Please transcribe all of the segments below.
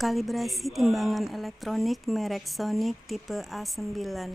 Kalibrasi timbangan elektronik merek Sonic tipe A9.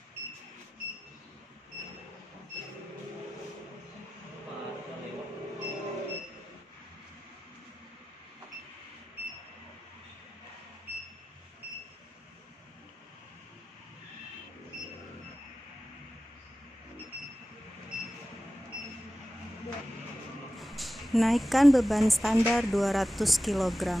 Naikkan beban standar 200 kg.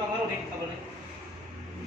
200 200 200 200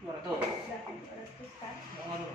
200 200 200 200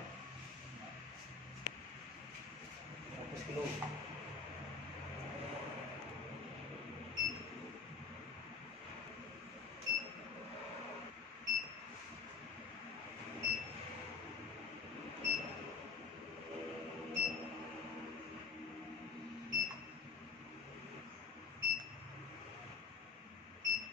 200 200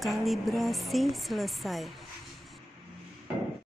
Kalibrasi selesai.